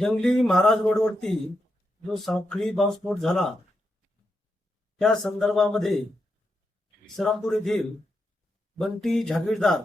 जंगली महाराज रोडवरती जो साखळी बॉम्बस्फोट झाला त्या संदर्भामध्ये सरामपूर येथील बंटी जागीरदार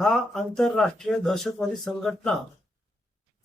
हा आंतरराष्ट्रीय दहशतवादी संघटना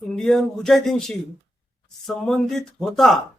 इंडियन मुजाहिदीनशी संबंधित होता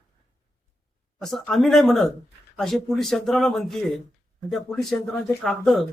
असं आम्ही नाही म्हणत. अशी पोलीस यंत्रणा म्हणतीये आणि त्या पोलीस यंत्रणाचे कागद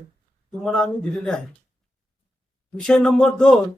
तुम्हाला आम्ही दिलेले आहेत. विषय नंबर दोन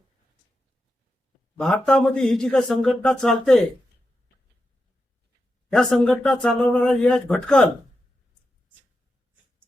भारतामध्ये ही जी काही संघटना चालते या संघटना चालवणारा रियाज भटकल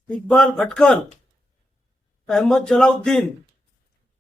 इक्बाल भटकल अहमद जलाउद्दीन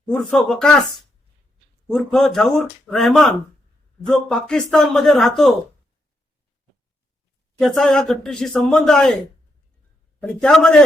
उर्फ वकास उर्फ झाऊर रहमान जो पाकिस्तानमध्ये राहतो त्याचा या घटनेशी संबंध आहे. आणि त्यामध्ये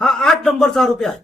हा आठ नंबरचा आरोपी आहे.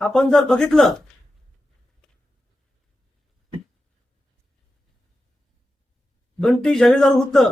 आपण जर बघितलं बंटी जागीरदार विरुद्ध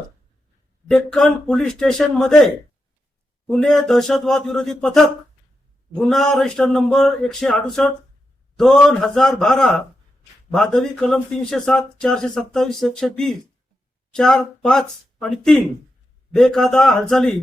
डेक्कन पोलीस स्टेशनमध्ये पुणे दहशतवाद विरोधी पथक गुन्हा रजिस्टर नंबर एकशे अडुसष्ट दोन हजार बारा भादवी कलम तीनशे सात चारशे सत्तावीस एकशे वीस चार पाच आणि तीन बेकायदा हालचाली.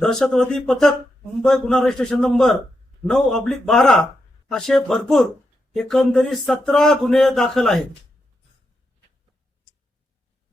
दहशतवादी पथक मुंबई गुन्हा रजिस्ट्रेशन नंबर नऊ ऑब्लिक बारा असे भरपूर एकंदरीत सतरा गुन्हे दाखल आहेत.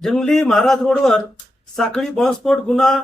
जंगली महाराज रोडवर साखळी बॉम्बस्फोट गुन्हा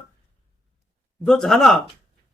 जो झाला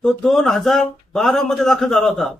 तो दोन हजार बारा मध्ये दाखल झाला होता.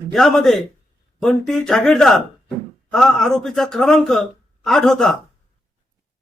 यामध्ये बंटी जागीरदार हा आरोपीचा क्रमांक आठ होता.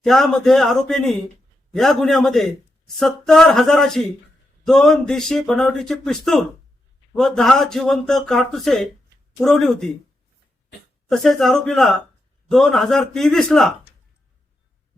त्यामध्ये आरोपींनी या गुन्ह्यामध्ये सत्तर हजाराची दोन देशी बनावटीची पिस्तूल व दहा जिवंत काडतुसे पुरवली होती. तसेच आरोपीला दोन हजार तेवीस ला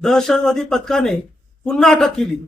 दहशतवादी पथकाने पुन्हा अटक केली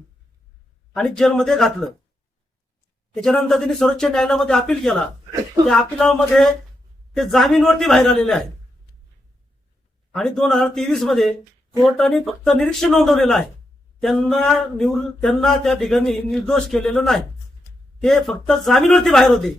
आणि जेलमध्ये घातलं. त्याच्यानंतर त्यांनी सर्वोच्च न्यायालयामध्ये अपील केला. त्या अपिलामध्ये ते जामीनवरती बाहेर आलेले आहेत. आणि दोन हजार तेवीसमध्ये कोर्टाने फक्त निरीक्षण नोंदवलेलं आहे. त्यांना निवृ त्यांना त्या ठिकाणी निर्दोष केलेलं नाही. ते फक्त जामीनवरती बाहेर होते.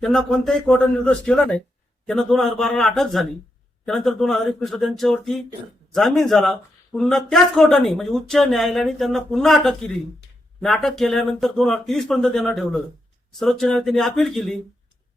त्यांना कोणत्याही कोर्टाने निर्दोष केला नाही. त्यांना दोन हजार बाराला अटक झाली. त्यानंतर दोन हजार एकवीसला त्यांच्यावरती जामीन झाला. पुन्हा त्याच कोर्टाने म्हणजे उच्च न्यायालयाने त्यांना पुन्हा अटक केली. आणि अटक केल्यानंतर दोन हजार तेवीस पर्यंत त्यांना ठेवलं. सर्वोच्च न्यायालयाने त्यांनी अपील केली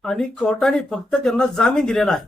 आणि कोर्टाने फक्त त्यांना जामीन दिलेला आहे.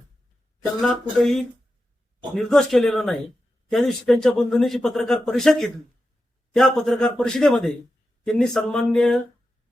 त्यांना कुठेही निर्दोष केलेला नाही. त्या दिवशी त्यांच्या बंधूंची पत्रकार परिषद घेतली. त्या पत्रकार परिषदेमध्ये त्यांनी सन्मान्य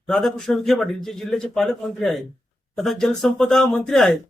राधाकृष्ण विखे पाटील जे जिल्ह्याचे पालकमंत्री आहेत तथा जलसंपदा मंत्री आहेत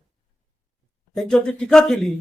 त्यांच्यावरती टीका केली.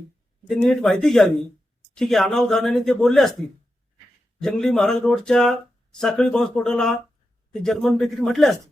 त्यांनी नीट माहिती घ्यावी. ठीक आहे अनावधानाने ते बोलले असतील. जंगली महाराज रोडच्या साखळी बॉम्बस्फोटाला ते जर्मन बेकरी म्हटले असतील.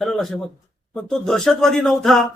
त्याला लक्षात पण तो दहशतवादी नव्हता.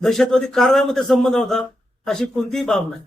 दहशतवादी कारवाईमध्ये संबंध नव्हता. अशी कोणतीही बाब नाही.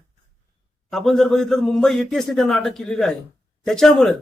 आपण जर बघितलं तर मुंबई एटीएसने त्यांना अटक केलेली आहे. त्याच्यामुळे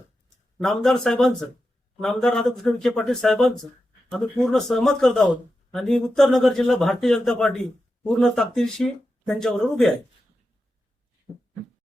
नामदार साहेबांचं नामदार राधाकृष्ण विखे पाटील साहेबांचं आम्ही पूर्ण सहमत करत आहोत. आणि उत्तर नगर जिल्हा भारतीय जनता पार्टी पूर्ण ताकदीशी त्यांच्याबरोबर उभी आहे.